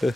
Δεν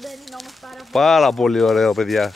είναι όμως πάρα πολύ. Πάρα πολύ ωραίο, παιδιά.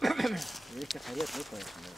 Είναι καθαρία που είπα.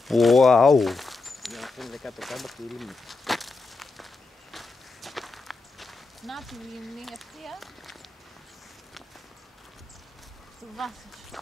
Wow. Για να φαίνεται κάτω κάτω από τη λίμνη. Να τη λίμνη ευθεία. Του βάθους.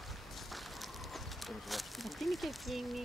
Αυτή είναι και εκείνη.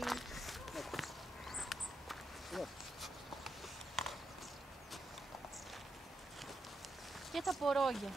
Και τα πορόγια.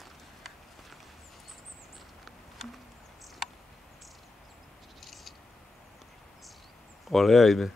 Ωραία είναι.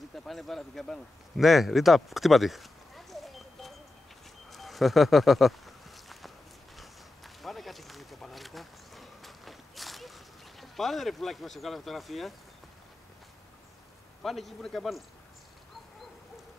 Ρίτα πάνε πάρα την καμπάνα. Ναι, Ρίτα, χτύπα τη. Πάνε κάτι εκεί την καμπάνα Ρίτα. Πάνε ρε πουλάκι μας σε βγάλω φωτογραφία. Πάνε εκεί που είναι καμπάνα.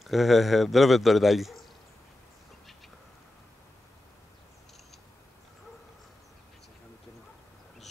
Ε, Δεν έβαινε το ρητάκι. Θα